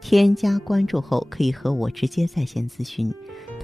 添加关注后，可以和我直接在线咨询。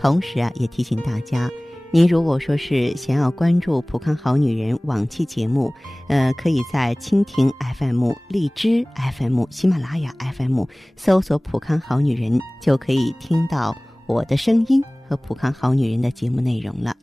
同时啊，也提醒大家，您如果说是想要关注《普康好女人》往期节目，呃，可以在蜻蜓 FM、荔枝 FM、喜马拉雅 FM 搜索“普康好女人”，就可以听到我的声音和《普康好女人》的节目内容了。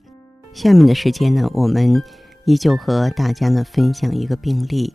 下面的时间呢，我们依旧和大家呢分享一个病例。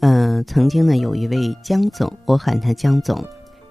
嗯，曾经呢，有一位江总，我喊他江总。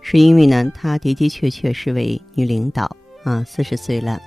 是因为呢，她的的确确是位女领导啊，四十岁了，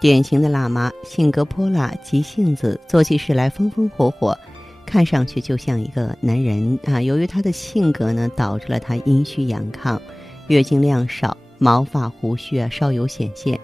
典型的辣妈，性格泼辣、急性子，做起事来风风火火，看上去就像一个男人啊。由于她的性格呢，导致了她阴虚阳亢，月经量少，毛发胡须啊稍有显现，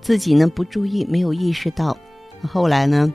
自己呢不注意，没有意识到，后来呢，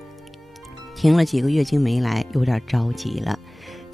停了几个月经没来，有点着急了。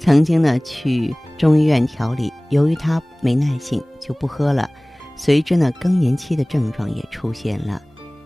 曾经呢去中医院调理，由于他没耐性就不喝了，随之呢更年期的症状也出现了，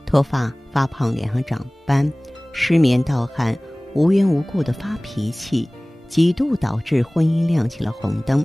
脱发、发胖、脸上长斑、失眠、盗汗、无缘无故的发脾气，几度导致婚姻亮起了红灯。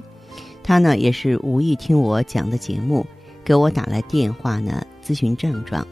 他呢也是无意听我讲的节目，给我打来电话呢咨询症状。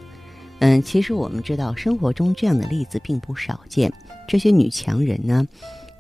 嗯，其实我们知道生活中这样的例子并不少见，这些女强人呢。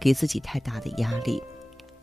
给自己太大的压力，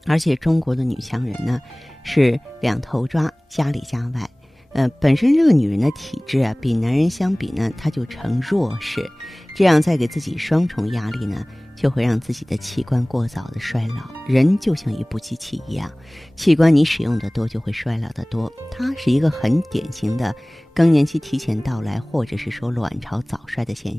而且中国的女强人呢是两头抓，家里家外。呃，本身这个女人的体质啊，比男人相比呢，她就成弱势，这样再给自己双重压力呢，就会让自己的器官过早的衰老。人就像一部机器一样，器官你使用的多，就会衰老的多。它是一个很典型的更年期提前到来，或者是说卵巢早衰的现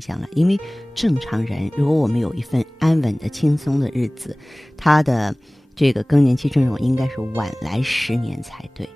象了。因为正常人，如果我们有一份安稳的、轻松的日子，他的这个更年期症状应该是晚来十年才对。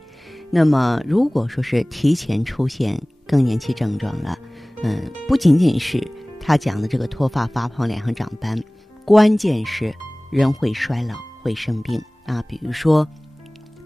那么，如果说是提前出现更年期症状了，嗯，不仅仅是他讲的这个脱发、发胖、脸上长斑，关键是人会衰老、会生病啊，比如说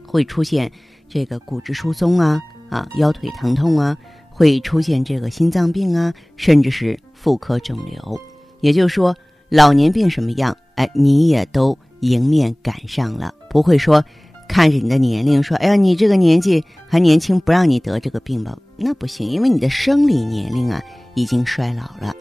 会出现这个骨质疏松啊，啊，腰腿疼痛啊，会出现这个心脏病啊，甚至是妇科肿瘤。也就是说，老年病什么样，哎，你也都迎面赶上了，不会说。看着你的年龄说：“哎呀，你这个年纪还年轻，不让你得这个病吧？那不行，因为你的生理年龄啊已经衰老了。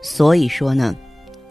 所以说呢，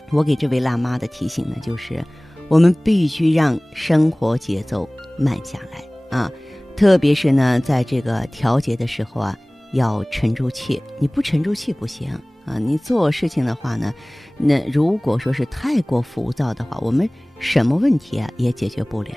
我给这位辣妈的提醒呢，就是我们必须让生活节奏慢下来啊，特别是呢，在这个调节的时候啊，要沉住气。你不沉住气不行啊！你做事情的话呢，那如果说是太过浮躁的话，我们什么问题啊也解决不了。”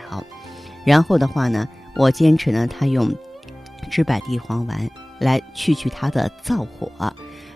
然后的话呢，我坚持呢，他用知柏地黄丸来去去他的燥火。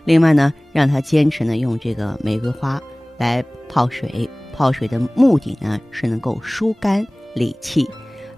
另外呢，让他坚持呢用这个玫瑰花来泡水。泡水的目的呢是能够疏肝理气。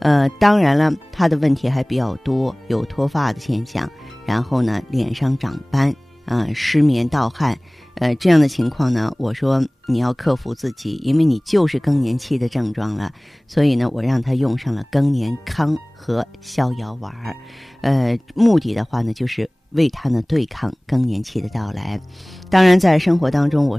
呃，当然了，他的问题还比较多，有脱发的现象，然后呢脸上长斑啊，失眠盗汗。呃，这样的情况呢，我说你要克服自己，因为你就是更年期的症状了，所以呢，我让他用上了更年康和逍遥丸儿，呃，目的的话呢，就是为他呢对抗更年期的到来。当然，在生活当中，我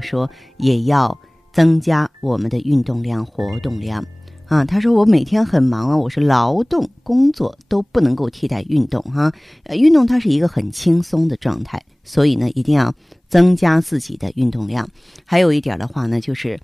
说也要增加我们的运动量、活动量。啊，他说我每天很忙啊，我是劳动工作都不能够替代运动哈。呃，运动它是一个很轻松的状态，所以呢，一定要增加自己的运动量。还有一点的话呢，就是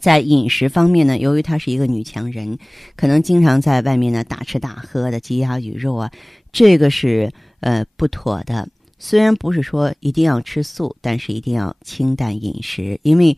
在饮食方面呢，由于她是一个女强人，可能经常在外面呢大吃大喝的鸡鸭鱼肉啊，这个是呃不妥的。虽然不是说一定要吃素，但是一定要清淡饮食，因为。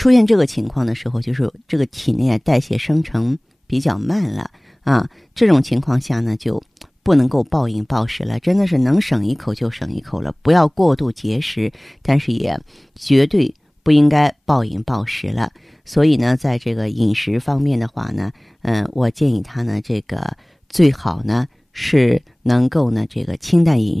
出现这个情况的时候，就是这个体内代谢生成比较慢了啊。这种情况下呢，就不能够暴饮暴食了，真的是能省一口就省一口了。不要过度节食，但是也绝对不应该暴饮暴食了。所以呢，在这个饮食方面的话呢，嗯，我建议他呢，这个最好呢是能够呢这个清淡饮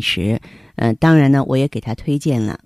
食。嗯，当然呢，我也给他推荐了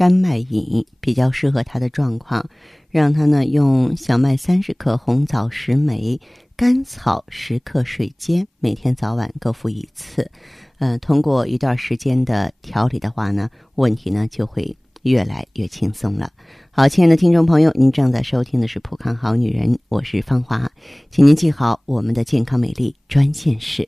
甘麦饮，比较适合他的状况，让他呢用小麦三十克、红枣十枚、甘草十克水煎，每天早晚各服一次。呃，通过一段时间的调理的话呢，问题呢就会越来越轻松了。好，亲爱的听众朋友，您正在收听的是《普康好女人》，我是芳华，请您记好我们的健康美丽专线是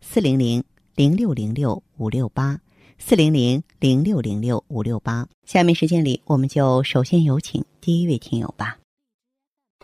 四零零零六零六五六八四零零零六零六五六八。下面时间里，我们就首先有请第一位听友吧。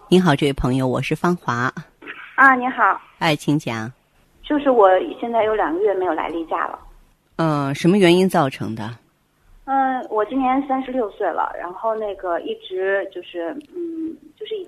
您好，这位朋友，我是芳华。啊，你好。哎，请讲。就是我现在有两个月没有来例假了。嗯，什么原因造成的？嗯，我今年三十六岁了，然后那个一直就是，嗯，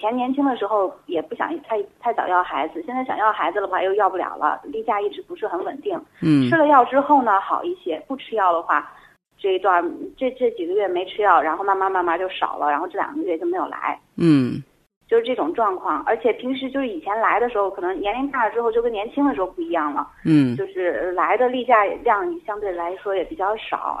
前年轻的时候也不想太太早要孩子，现在想要孩子的话又要不了了，例假一直不是很稳定。嗯。吃了药之后呢，好一些；不吃药的话，这一段这这几个月没吃药，然后慢慢慢慢就少了，然后这两个月就没有来。嗯。就是这种状况，而且平时就是以前来的时候，可能年龄大了之后就跟年轻的时候不一样了。嗯，就是来的例假量相对来说也比较少，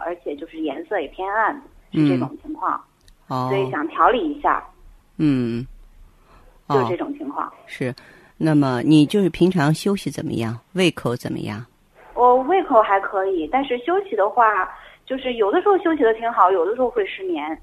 而且就是颜色也偏暗，是这种情况。哦，所以想调理一下。嗯，就这种情况。是，那么你就是平常休息怎么样？胃口怎么样？我胃口还可以，但是休息的话，就是有的时候休息的挺好，有的时候会失眠。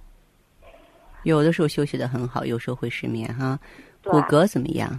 有的时候休息的很好，有时候会失眠哈。骨骼怎么样？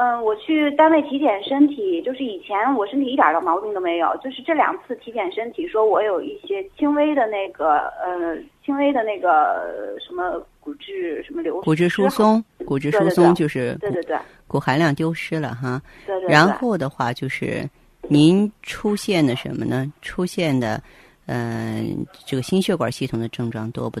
嗯，我去单位体检身体，就是以前我身体一点的毛病都没有，就是这两次体检身体，说我有一些轻微的那个呃，轻微的那个什么骨质什么流骨质疏松，骨质疏松就是对对对，骨含量丢失了哈。对对。然后的话就是您出现的什么呢？出现的嗯，这个心血管系统的症状多不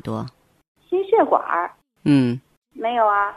多？心血管儿，嗯，没有啊，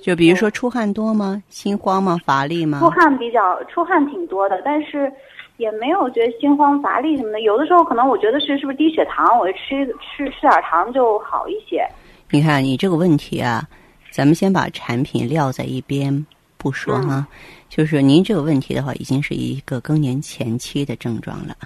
就比如说出汗多吗？心慌吗？乏力吗？出汗比较出汗挺多的，但是也没有觉得心慌乏力什么的。有的时候可能我觉得是是不是低血糖，我吃吃吃点糖就好一些。你看你这个问题啊，咱们先把产品撂在一边不说哈，就是您这个问题的话，已经是一个更年前期的症状了。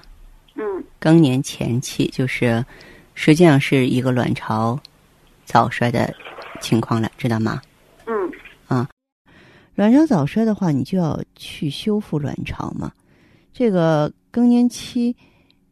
嗯，更年前期就是实际上是一个卵巢。早衰的情况了，知道吗？嗯啊，卵巢早衰的话，你就要去修复卵巢嘛。这个更年期，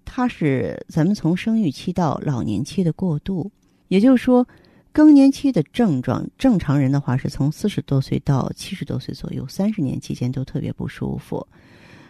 它是咱们从生育期到老年期的过渡，也就是说，更年期的症状，正常人的话是从四十多岁到七十多岁左右，三十年期间都特别不舒服。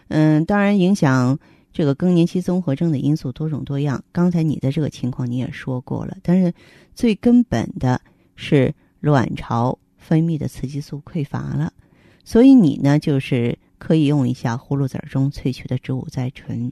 嗯，当然影响。这个更年期综合症的因素多种多样，刚才你的这个情况你也说过了，但是最根本的是卵巢分泌的雌激素匮乏了，所以你呢就是可以用一下葫芦籽中萃取的植物甾醇，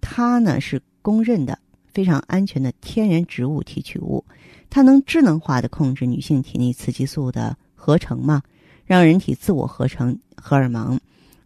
它呢是公认的非常安全的天然植物提取物，它能智能化的控制女性体内雌激素的合成嘛，让人体自我合成荷尔蒙，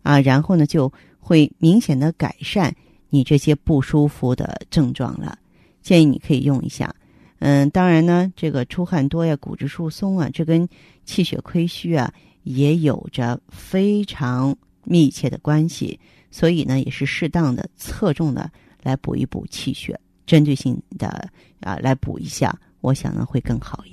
啊，然后呢就会明显的改善。你这些不舒服的症状了，建议你可以用一下。嗯，当然呢，这个出汗多呀、骨质疏松啊，这跟气血亏虚啊也有着非常密切的关系。所以呢，也是适当的、侧重的来补一补气血，针对性的啊来补一下，我想呢会更好一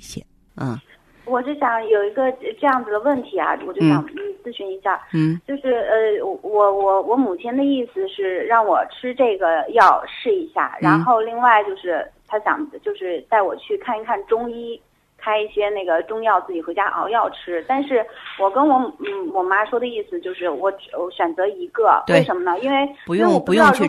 些。啊。我就想有一个这样子的问题啊，我就想咨询一下，嗯，就是呃，我我我母亲的意思是让我吃这个药试一下，然后另外就是她想就是带我去看一看中医，开一些那个中药自己回家熬药吃。但是我跟我嗯我妈说的意思就是我我选择一个，为什么呢？因为不用不用去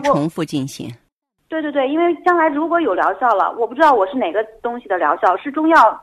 重复进行。对对对，因为将来如果有疗效了，我不知道我是哪个东西的疗效，是中药。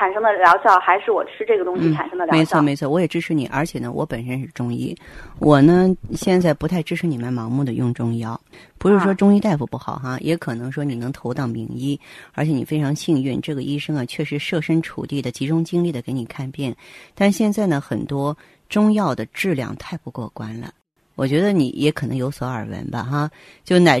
产生的疗效还是我吃这个东西产生的疗效？没错没错，我也支持你。而且呢，我本身是中医，我呢现在不太支持你们盲目的用中药。不是说中医大夫不好哈，也可能说你能投到名医，而且你非常幸运，这个医生啊确实设身处地的、集中精力的给你看病。但现在呢，很多中药的质量太不过关了，我觉得你也可能有所耳闻吧哈。就乃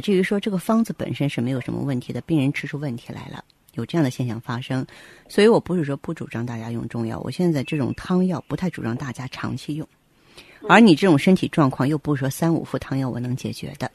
至于说这个方子本身是没有什么问题的，病人吃出问题来了。有这样的现象发生，所以我不是说不主张大家用中药。我现在这种汤药不太主张大家长期用，而你这种身体状况又不是说三五副汤药我能解决的。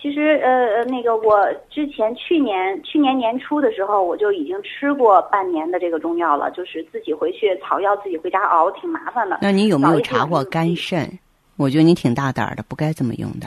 其实呃呃，那个我之前去年去年年初的时候，我就已经吃过半年的这个中药了，就是自己回去草药自己回家熬，挺麻烦的。那你有没有查过肝肾？我觉得你挺大胆的，不该这么用的。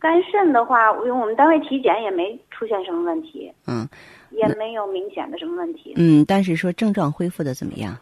肝肾的话，因为我们单位体检也没出现什么问题，嗯，也没有明显的什么问题。嗯，但是说症状恢复的怎么样？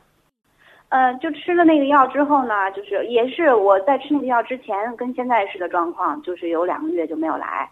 呃，就吃了那个药之后呢，就是也是我在吃那个药之前跟现在似的状况，就是有两个月就没有来，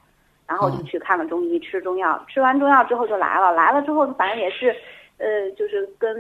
然后就去看了中医，吃中药，吃完中药之后就来了，来了之后反正也是，呃，就是跟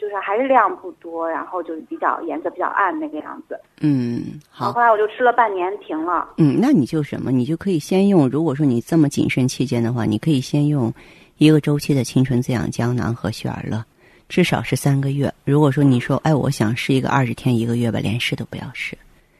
就是还是量不多，然后就是比较颜色比较暗那个样子。嗯，好。后来我就吃了半年，停了。嗯，那你就什么？你就可以先用，如果说你这么谨慎期间的话，你可以先用一个周期的青春滋养胶囊和雪尔乐。至少是三个月。如果说你说，哎，我想试一个二十天一个月吧，连试都不要试，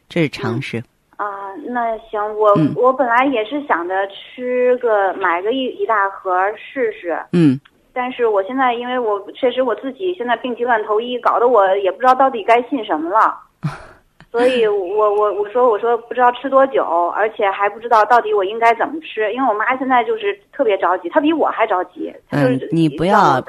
这是常识。啊，那行，我我本来也是想着吃个买个一一大盒试试。嗯。但是我现在，因为我确实我自己现在病急乱投医，搞得我也不知道到底该信什么了。所以，我我我说我说不知道吃多久，而且还不知道到底我应该怎么吃，因为我妈现在就是特别着急，她比我还着急。嗯，你不要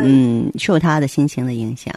嗯受她的心情的影响，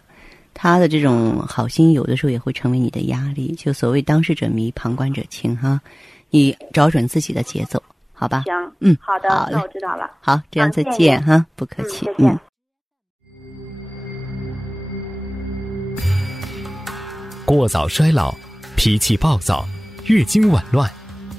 她的这种好心有的时候也会成为你的压力。就所谓当事者迷，旁观者清哈，你找准自己的节奏，好吧？行，嗯，好的，那我知道了。好，这样再见哈，不客气，嗯。过早衰老。脾气暴躁，月经紊乱，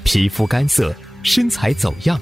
皮肤干涩，身材走样，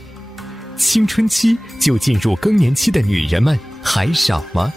青春期就进入更年期的女人们还少吗？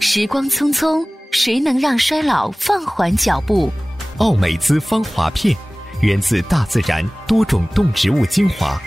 时光匆匆，谁能让衰老放缓脚步？奥美姿芳华片，源自大自然多种动植物精华，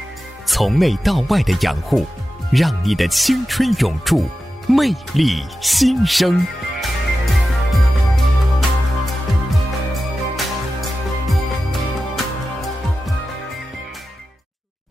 从内到外的养护，让你的青春永驻，魅力新生。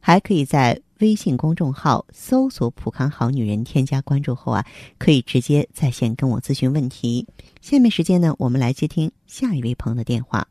还可以在微信公众号搜索“普康好女人”，添加关注后啊，可以直接在线跟我咨询问题。下面时间呢，我们来接听下一位朋友的电话。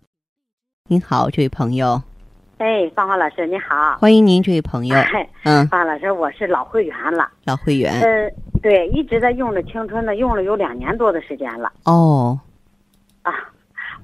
您好，这位朋友。哎，芳华老师，你好。欢迎您，这位朋友。嗯，芳华老师，我是老会员了。老会员。嗯，对，一直在用着青春的，用了有两年多的时间了。哦。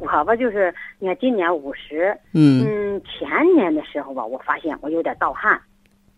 啊，我吧就是，你看今年五十。嗯。嗯，前年的时候吧，我发现我有点盗汗。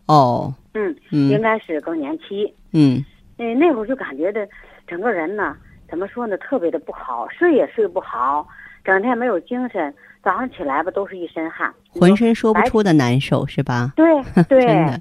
哦。嗯。应该是更年期。嗯。那，那会儿就感觉的，整个人呢。怎么说呢？特别的不好，睡也睡不好，整天没有精神，早上起来吧都是一身汗，浑身说不出的难受，是吧？对对，真的，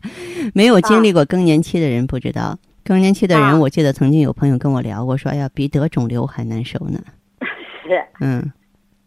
没有经历过更年期的人不知道。更年期的人，我记得曾经有朋友跟我聊过，说哎呀，比得肿瘤还难受呢。是，嗯，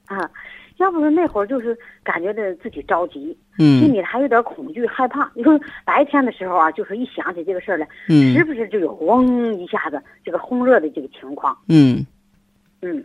啊。要不是那会儿，就是感觉的自己着急，嗯，心里还有点恐惧害怕。你说白天的时候啊，就是一想起这个事儿来，嗯，时不时就有嗡一下子这个烘热的这个情况？嗯，嗯，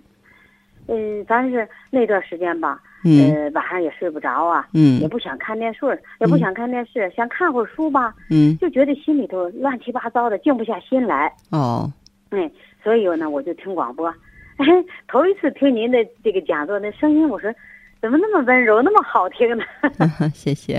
嗯，反正是那段时间吧，呃，晚上也睡不着啊，嗯，也不想看电视，也不想看电视，想看会儿书吧，嗯，就觉得心里头乱七八糟的，静不下心来。哦，嗯，所以呢，我就听广播。头一次听您的这个讲座，那声音，我说怎么那么温柔，那么好听呢？谢谢。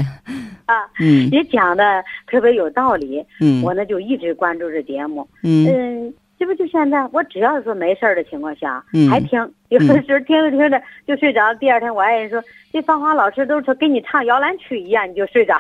啊，嗯，也讲的特别有道理。嗯，我呢就一直关注这节目。嗯嗯，这不就现在，我只要是说没事儿的情况下，嗯，还听，有的时候听着听着就睡着。第二天我爱人说，这芳华老师都是给你唱摇篮曲一样，你就睡着。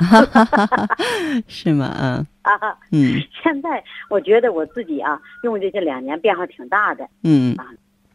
是吗？嗯。啊。嗯。现在我觉得我自己啊，用这些两年变化挺大的。嗯。啊。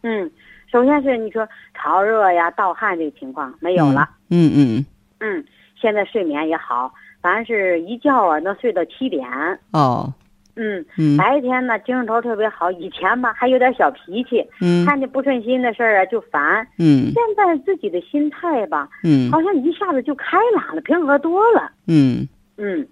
嗯，首先是你说潮热呀、盗汗这个情况没有了。嗯嗯嗯，现在睡眠也好，反正是一觉啊能睡到七点。哦。嗯嗯。白天呢精神头特别好，以前吧还有点小脾气。嗯。看见不顺心的事儿啊就烦。嗯。现在自己的心态吧，嗯，好像一下子就开朗了，平和多了。嗯。嗯，嗯，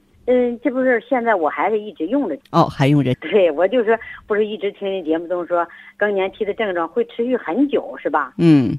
这不是现在我还是一直用着。哦，还用着。对，我就说不是一直听您节目中说更年期的症状会持续很久，是吧？嗯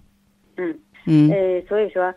嗯嗯呃，所以说，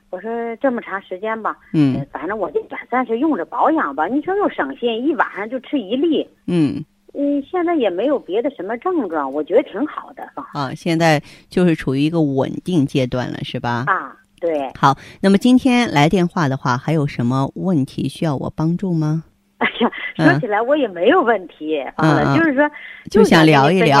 我说这么长时间吧，嗯呃反正我就短暂时用着保养吧。你说又省心，一晚上就吃一粒。嗯嗯，现在也没有别的什么症状，我觉得挺好的啊，现在就是处于一个稳定阶段了，是吧？啊。对，好，那么今天来电话的话，还有什么问题需要我帮助吗？哎呀，说起来我也没有问题，嗯啊，嗯就是说，就想聊一聊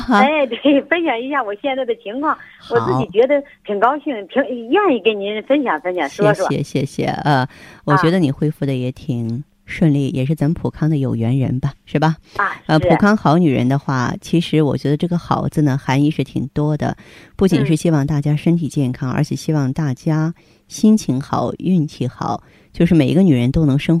哎，对，分享一下我现在的情况，我自己觉得挺高兴，挺愿意跟您分享分享，说说。谢谢谢谢，呃，我啊。觉得你恢复的也挺顺利，也是咱们普康的有缘人吧，是吧？啊，呃，普康好女人的话，其实我觉得这个“好”字呢，含义是挺多的，不仅是嗯希望大家身体健康，而且希望大家心情好、运气好，就是每一个女人都能生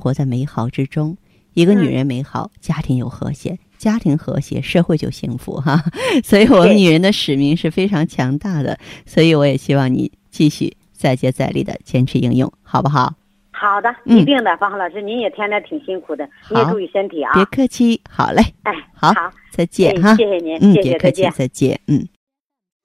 活在美好之中。一个女嗯人美好，家庭有和谐，家庭和谐，社会就幸福哈。所以，我们女人的使命是非常强大的，所以我也希望你继续再接再厉的坚持应用，好不好？好的，嗯一定的，方老师，您也天天挺辛苦的，你也注意身体啊。别客气，好嘞，哎，好好，再见哎哈。谢谢您，嗯，谢谢，别客气，再见。再见。嗯，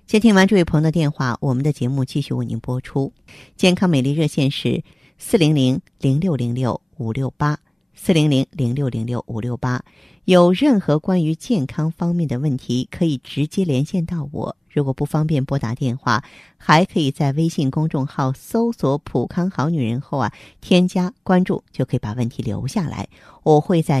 接听完这位朋友的电话，我们的节目继续为您播出。健康美丽热线是四零零零六零六五六八四零零零六零六五六八。有任何关于健康方面的问题，可以直接连线到我。如果不方便拨打电话，还可以在微信公众号搜索“普康好女人”后啊，添加关注，就可以把问题留下来。我会在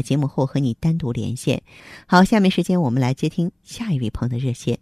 节目后和你单独连线。好，下面时间我们来接听下一位朋友的热线。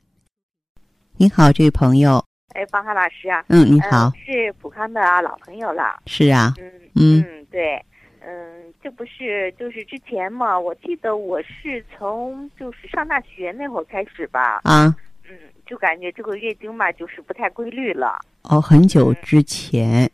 您好，这位朋友，哎，方汉老师啊，嗯，你好嗯，是普康的啊老朋友了，是啊，嗯嗯嗯，对，嗯，这不是就是之前嘛，我记得我是从就是上大学那会儿开始吧，啊，嗯，就感觉这个月经嘛就是不太规律了，哦，很久之前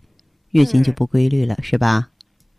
月经就嗯。不规律了，是吧？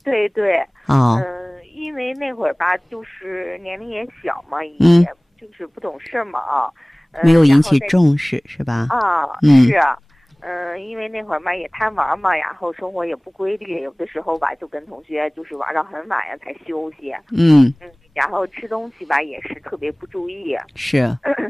对对，哦，嗯，因为那会儿吧，就是年龄也小嘛，也嗯。就是不懂事儿嘛啊，嗯没有引起重视，是吧？啊，嗯。是啊，嗯，因为那会儿嘛也贪玩嘛，然后生活也不规律，有的时候吧就跟同学就是玩到很晚呀才休息，嗯，嗯，然后吃东西吧也是特别不注意，是，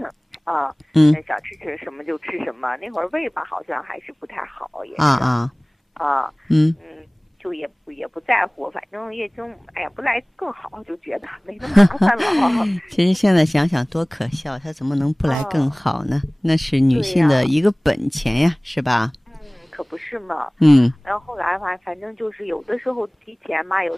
啊，嗯想吃吃什么就吃什么，那会儿胃吧好像还是不太好，也是啊啊，啊，嗯，嗯。就也不也不在乎，反正月经，哎呀，不来更好，就觉得没那么麻烦了啊。其实现在想想多可笑，她怎么能不来更好呢？那是女性的一个本钱呀，是吧？嗯，可不是嘛。嗯然后后来吧，反正就是有的时候提前嘛，有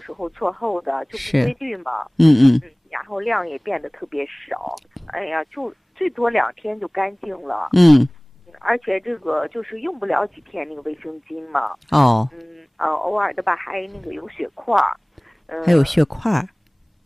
时候错后的，就不规律嘛。嗯嗯，嗯，然后量也变得特别少，哎呀，就最多两天就干净了。嗯，嗯而且这个就是用不了几天那个卫生巾嘛。哦，嗯，呃，偶尔的吧还那个有血块儿。嗯，还有血块儿，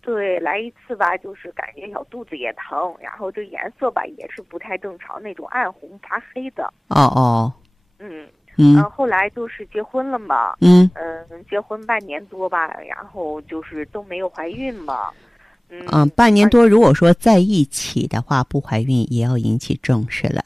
对，来一次吧，就是感觉小肚子也疼，然后这颜色吧也是不太正常，那种暗红发黑的。哦哦，嗯，嗯然后后来就是结婚了嘛，嗯，嗯，结婚半年多吧，然后就是都没有怀孕嘛。嗯，啊，半年多，如果说在一起的话，不怀孕也要引起重视了。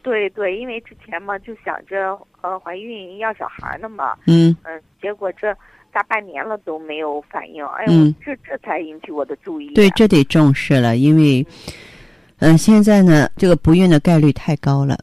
嗯，对对，因为之前嘛就想着呃怀孕要小孩呢嘛，嗯。嗯，结果这大半年了都没有反应，哎呦，嗯。这这才引起我的注意。对，这得重视了，因为，嗯、现在呢，这个不孕的概率太高了。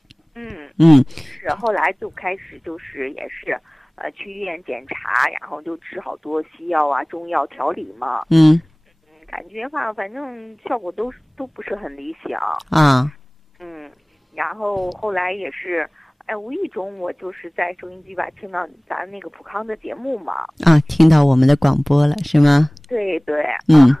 嗯，嗯。是后来就开始就是也是呃去医院检查，然后就吃好多西药啊、中药调理嘛，嗯。嗯，感觉吧反正效果都都不是很理想。啊，嗯，然后后来也是，哎，无意中我就是在收音机吧听到咱那个普康的节目嘛，啊，听到我们的广播了是吗？对对，嗯啊，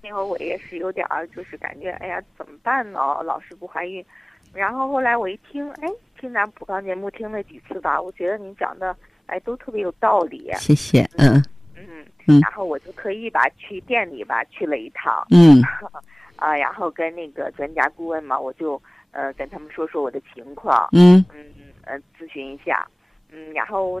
那会儿我也是有点儿就是感觉，哎呀，怎么办呢？老是不怀孕。然后后来我一听，哎，听咱普康节目听了几次吧，我觉得您讲的，哎，都特别有道理。谢谢，嗯嗯，嗯然后我就特意吧去店里吧去了一趟，嗯 啊，然后跟那个专家顾问嘛，我就呃跟他们说说我的情况，嗯。嗯呃咨询一下，嗯，然后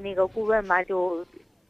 那个顾问嘛就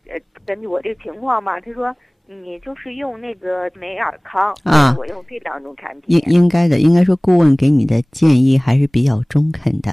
呃根据我这个情况嘛，他说你就是用那个美尔康啊。我用这两种产应品应该的，应该说顾问给你的建议还是比较中肯的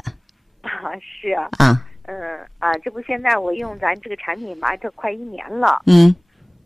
啊 是啊，啊。嗯啊，这不现在我用咱这个产品吧，这快一年了，嗯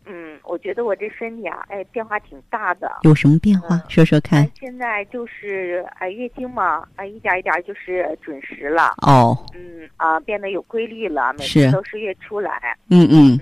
嗯，我觉得我这身体啊，哎，变化挺大的。有什么变化？嗯说说看哎。现在就是哎月经嘛，哎一点一点就是准时了。哦，嗯啊，变得有规律了，每是次都是月初来。嗯嗯，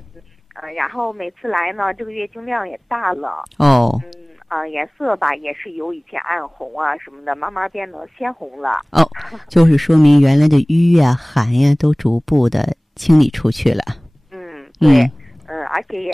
呃，然后每次来呢，这个月经量也大了。哦嗯啊，颜色吧也是由以前暗红啊什么的，慢慢变得鲜红了。哦，就是说明原来的瘀呀、寒呀都逐步的清理出去了。嗯，对嗯，，嗯，而且也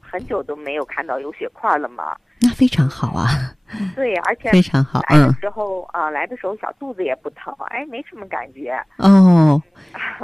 很久都没有看到有血块了嘛。那非常好啊，对，而且非常好。来的嗯，时候啊，来的时候小肚子也不疼，哎，没什么感觉。哦，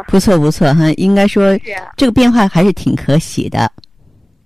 不错不错哈，应该说 这个变化还是挺可喜的。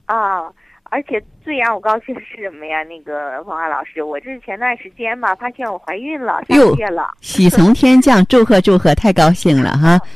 啊，而且最让我高兴的是什么呀？那个黄华老师，我这是前段时间吧，发现我怀孕了，上哟个月了，喜从天降，祝贺祝贺，太高兴了哈！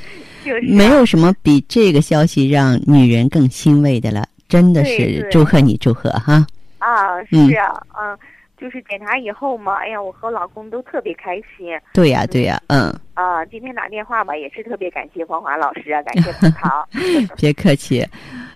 就是没有什么比这个消息让女人更欣慰的了，真的是祝贺你，祝贺哈！啊，嗯是啊，嗯，就是检查以后嘛，哎呀，我和老公都特别开心对呀对呀，嗯，啊。今天打电话吧，也是特别感谢黄华老师啊，感谢 葡萄。别客气。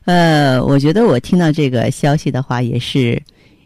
呃，我觉得我听到这个消息的话，也是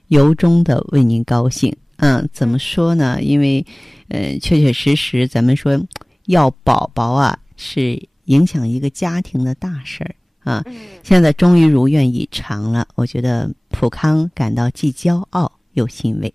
由衷的为您高兴。嗯，怎么说呢？因为，呃，确确实实，咱们说要宝宝啊，是影响一个家庭的大事儿啊。嗯现在终于如愿以偿了，我觉得普康感到既骄傲又欣慰。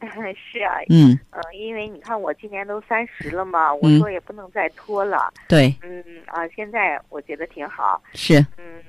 是啊，嗯，嗯，因为你看我今年都三十了嘛，我嗯说也不能再拖了。对，嗯啊，现在我觉得挺好。是，嗯，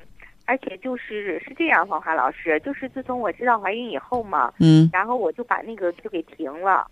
而且就是是这样，黄华老师，就是自从我知道怀孕以后嘛，嗯，然后我就把那个就给停了。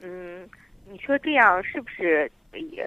嗯，你说这样是不是也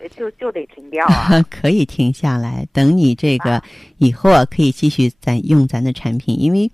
呃就就得停掉啊？可以停下来，等你这个啊以后啊，可以继续咱用咱的产品，因为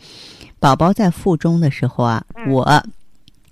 宝宝在腹中的时候啊，嗯我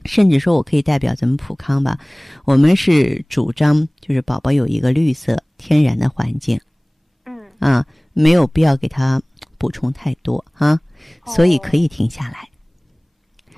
甚至说我可以代表咱们普康吧，我们是主张就是宝宝有一个绿色天然的环境嗯，啊，没有必要给他补充太多啊，所以可以停下来。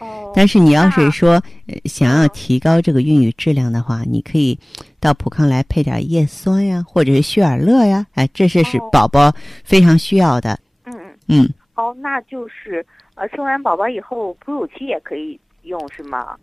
哦，但是你要是说、呃、想要提高这个孕育质量的话，你可以到普康来配点叶酸呀，或者是血尔乐呀，哎，这些是哦宝宝非常需要的。嗯嗯，嗯，哦，那就是呃，生完宝宝以后哺乳期也可以用是吗？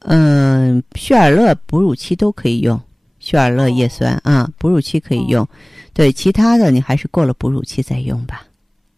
嗯、血尔乐哺乳期都可以用，血尔乐叶酸啊，哺乳期可以用。对，其他的你还是过了哺乳期再用吧。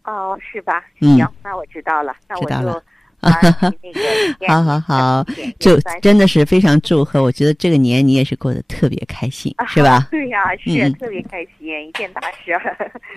哦，是吧？嗯行，那我知道了，那我就知道了 好好好点点就真的是非常祝贺，我觉得这个年你也是过得特别开心，是吧？对呀、是、嗯特别开心，一件大事。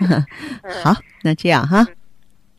嗯，好，那这样哈，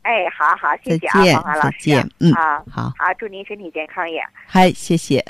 哎，好好，谢谢啊，再见黄华老师。再见嗯啊，好，好，祝您身体健康也。嗨，谢谢。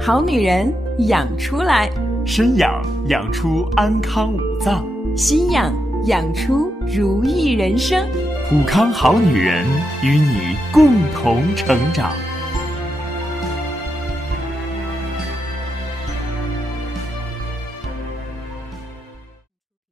好女人养出来，身养养出安康五脏，心养养出如意人生。普康好女人与你共同成长。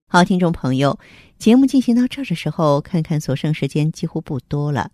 好，听众朋友，节目进行到这儿的时候，看看所剩时间几乎不多了。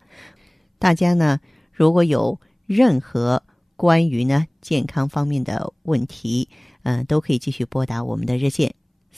大家呢，如果有任何关于呢健康方面的问题，嗯、都可以继续拨打我们的热线